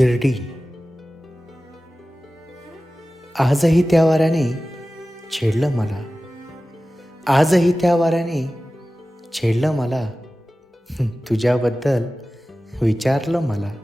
शिर्डी. आजही त्या वाऱ्याने छेडलं मला. आजही त्या वाऱ्याने छेडलं मला. तुझ्याबद्दल विचारलं मला.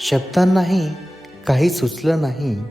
शब्दांनाही काही सुचलं नाही.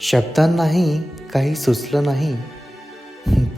शब्दांनाही काही सुचलं नाही.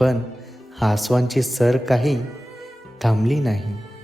पण आसवांची सर काही थांबली नाही.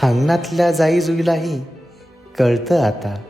अंगणातल्या जाईजुईलाही कळतं आता.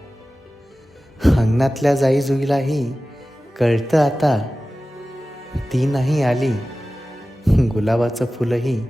अंगणातल्या जाईजुईलाही कळतं आता. ती नाही आली गुलाबाचं फुलंही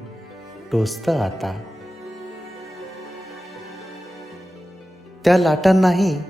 टोचतं आता. त्या लाटांनाही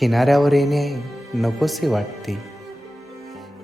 किनाऱ्यावर येणे नकोसे वाटते.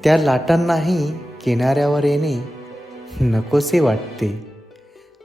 त्या लाटांनाही किनाऱ्यावर येणे नकोसे वाटते.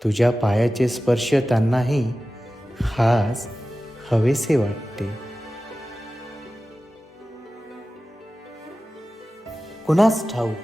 तुझ्या पायाचे स्पर्श त्यांनाही हाच हवेसे वाटते. कुणास ठाऊक?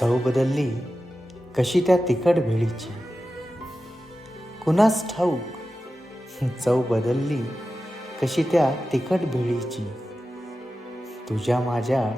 चव बदलली कशी त्या तिखट भेळीची? कुणास ठाऊक? चव बदलली कशी त्या तिखट भेळीची? तुझ्या माझ्या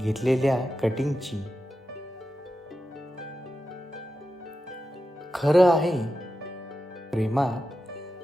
घेतलेल्या कटिंगची खरं आहे. प्रेमात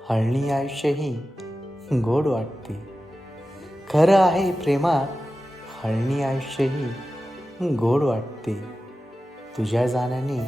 हळणी आयुष्यही गोड वाटते. खरं आहे प्रेमात हळणी आयुष्यही गोड वाटते. तुझ्या जाण्याने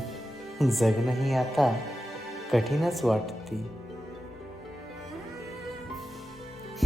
जगणंही आता कठीणच वाटते.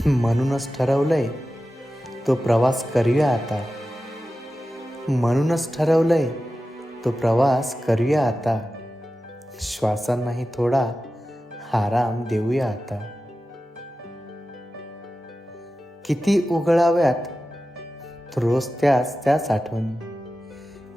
म्हणूनच ठरवलंय तो प्रवास करूया आता. म्हणूनच ठरवलंय तो प्रवास करूया आता. श्वासांनाही थोडा आराम देऊया आता. किती उघडाव्यात रोज त्याच त्याच आठवणी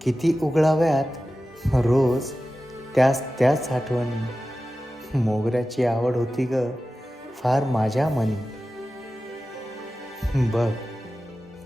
किती उघडाव्यात रोज त्याच त्याच आठवणी मोगऱ्याची आवड होती ग फार माझ्या मनी. बघ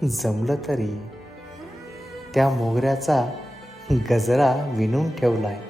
जमलं तरी. त्या मोगऱ्याचा गजरा विणून ठेवलाय.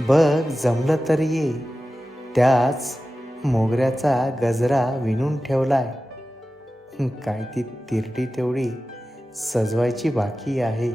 बघ जमलं तरी ये. त्याच मोगऱ्याचा गजरा विणून ठेवलाय. काय ती तिरडी तेवढी सजवायची बाकी आहे.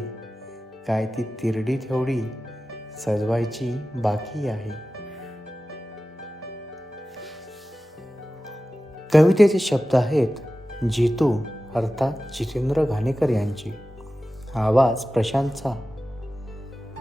काय ती तिरडी तेवढी सजवायची बाकी आहे. कवितेचे शब्द आहेत जितू अर्थात जितेंद्र घाणेकर यांची. आवाज प्रशांतचा.